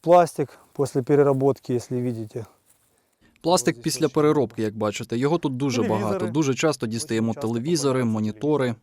Пластик после переработки, если видите. Пластик після переробки, як бачите, його тут дуже багато. Дуже часто дістаємо телевізори, монітори.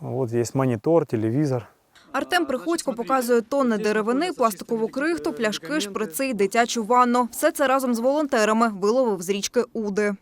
Вот есть монитор, телевизор. Артем Приходько показує тонни деревини, пластикову крихту, пляшки, шприци й дитячу ванну. Все це разом з волонтерами виловив з річки Уди.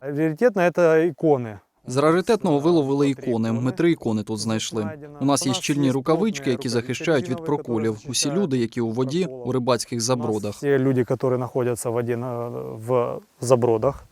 Раритетно это иконы. З раритетного виловили ікони. Ми три ікони тут знайшли. У нас є щільні рукавички, які захищають від проколів. Усі люди, які у воді, у рибацьких забродах. Все люди, которые находятся в воде на- в забродах.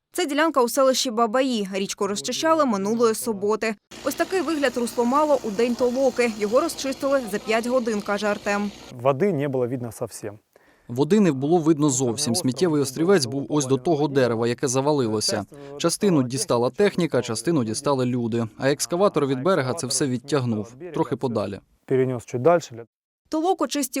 Це ділянка у селищі Бабаї. Річку розчищали минулої суботи. Ось такий вигляд русло мало у день толоки. Його розчистили за 5 годин, каже Артем. Воды не было видно совсем. Води не було видно зовсім. Сміттєвий острівець був ось до того дерева, яке завалилося. Частину дістала техніка, частину дістали люди. А екскаватор від берега це все відтягнув трохи подалі. Перенес чуть дальше. Толоку чисті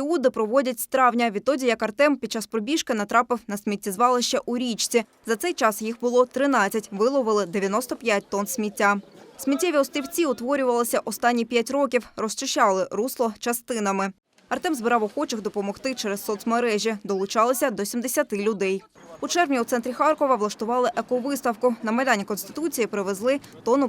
уди проводять з травня, відтоді як Артем під час пробіжки натрапив на сміттєзвалище у річці. За цей час їх було 13, виловили 95 тонн сміття. Сміттєві острівці утворювалися останні 5 років, розчищали русло частинами. Артем збирав охочих допомогти через соцмережі. Долучалися до 70 людей. У червні у центрі Харкова влаштували ековиставку. На Майдані Конституції привезли тонну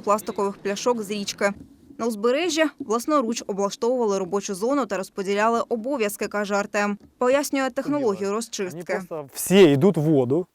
пластикових пляшок з річки. На узбережжі власноруч облаштовували робочу зону та розподіляли обов'язки, каже Артем. Пояснює технологію розчистки. Всі йдуть в воду.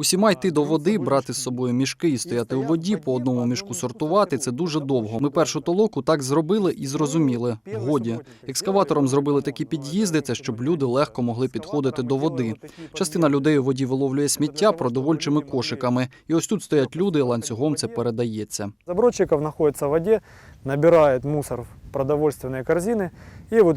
Усіма йти до води, брати з собою мішки і стояти у воді, по одному мішку сортувати це дуже довго. Ми першу толоку так зробили і зрозуміли. Годі екскаватором зробили такі під'їзди, це щоб люди легко могли підходити до води. Частина людей у воді виловлює сміття продовольчими кошиками. І ось тут стоять люди, ланцюгом це передається. Забродчиков находится в воде, набирает мусор в продовольственные корзины. И вот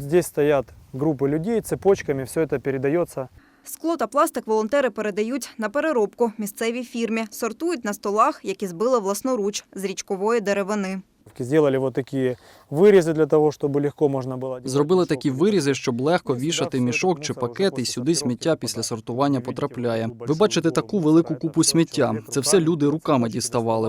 здесь стоят группы людей цепочками, все это передается Скло та пластик волонтери передають на переробку місцевій фірмі. Сортують на столах, які збили власноруч з річкової деревини. Сделали вот такие вырезы для того, чтобы легко можно было... держать Зробили мешок. такі вирізи, щоб легко вішати мішок чи пакет, і сюди сміття після сортування потрапляє. Ви бачите таку велику купу сміття. Це все люди руками діставали,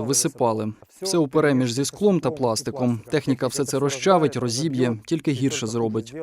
висипали. Все у переміж зі склом та пластиком. Техніка все це розчавить, розіб'є, тільки гірше зробить.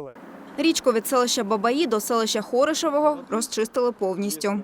Річку від селища Бабаї до селища Хоришевого розчистили повністю.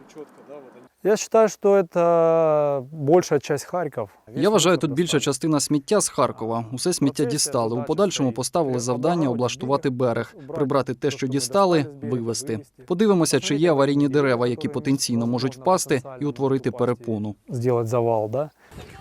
Я считаю, что это большая часть Харьков. Я вважаю, тут більша частина сміття з Харкова. Усе сміття дістали. У подальшому поставили завдання облаштувати берег, прибрати те, що дістали, вивезти. Подивимося, чи є аварійні дерева, які потенційно можуть впасти і утворити перепону. Сделать завал, да?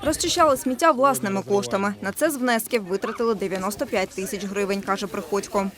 Розчищали сміття власними коштами. На це з внесків витратили 95 тисяч гривень, каже Приходько.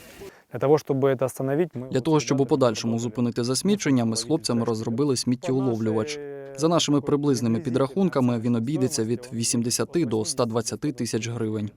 Для того, чтобы это остановить, мы... Для того, щоб у подальшому зупинити засмічення, ми з хлопцями розробили сміттєуловлювач. За нашими приблизними підрахунками, він обійдеться від 80 до 120 тисяч гривень.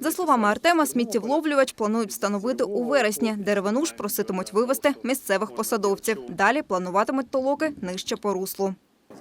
За словами Артема, сміттєвловлювач планують встановити у вересні. Деревину ж проситимуть вивезти місцевих посадовців. Далі плануватимуть толоки нижче по руслу.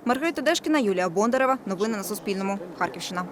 Маргарита Дешкіна, Юлія Бондарева. Новини на Суспільному. Харківщина.